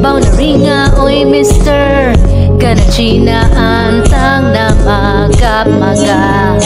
Bang naringa oy mister. Kanachina antang na magamagahang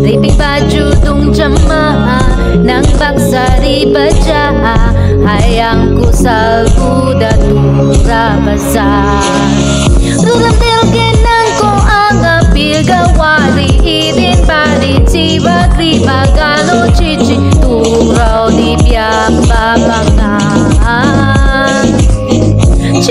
Ripig pa judong jama Nang baksari ba dya. Hayang kusal kuda tura basa. Rulam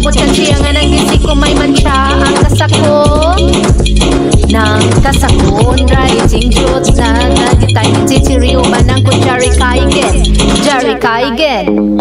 kubadi ang gitsabot kan ko may mancha ang kasakon. Nang kasakon, rising shoot na nagitay ni chichiriyo man ang kuchari kaigen. Jari kaigen.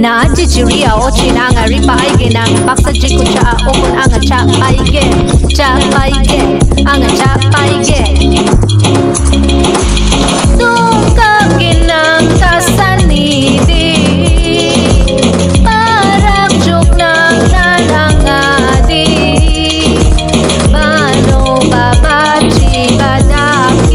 Na chichiriya o chinang Aripa aigen ang baksa jiku cha o kun ang cha aigen. Cha aigen. Ang cha aigen.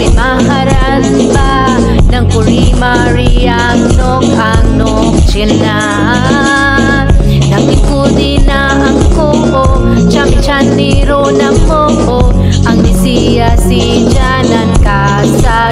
may maharang pa ng kuri Mariang nok ang nok Nakikudi na ang koo Chami chan ni mo Ang si Janan ka sa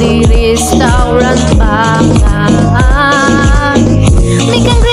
di Rickman Congratulations.